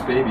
baby.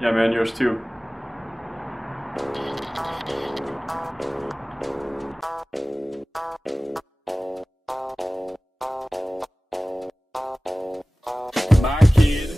Yeah, man, yours too. My kid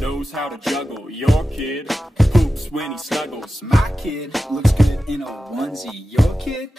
knows how to juggle. Your kid poops when he snuggles. My kid looks good in a onesie. Your kid?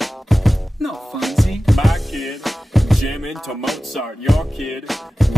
No funsy. My kid jamming to Mozart. Your kid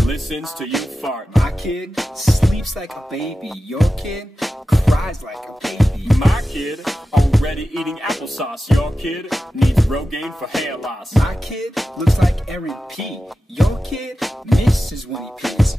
listens to you fart. My kid sleeps like a baby. Your kid cries like a baby. My kid already eating applesauce. Your kid needs Rogaine for hair loss. My kid looks like Eric P. Your kid misses when he pees.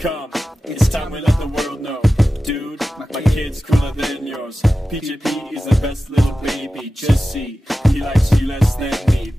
Come, it's time we let the world know. Dude, my kid's cooler than yours. PJP is the best little baby. Just see, he likes you less than me.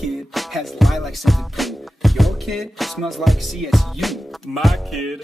Kid has lilac scented poo. Your kid smells like CSU. My kid,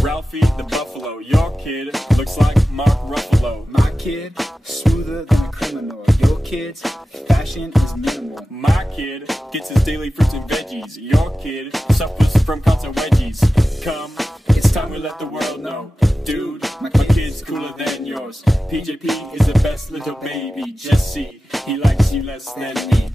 Ralphie the Buffalo. Your kid looks like Mark Ruffalo. My kid smoother than a criminal. Your kid's fashion is minimal. My kid gets his daily fruits and veggies. Your kid suffers from constant wedgies. Come, it's time we let the world know. Dude, my kid's cooler than yours. PJP is the best little baby. Just see, he likes you less than me.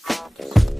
Thank you.